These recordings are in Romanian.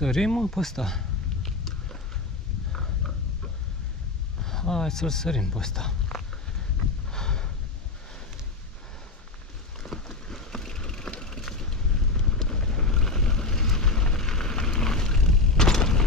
sărim pe ăsta. Hai să-l sărim pe ăsta.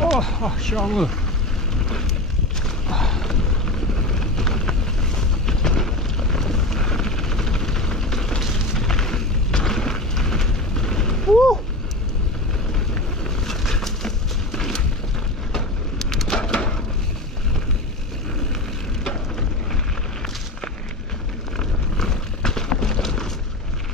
Oh, așa mă.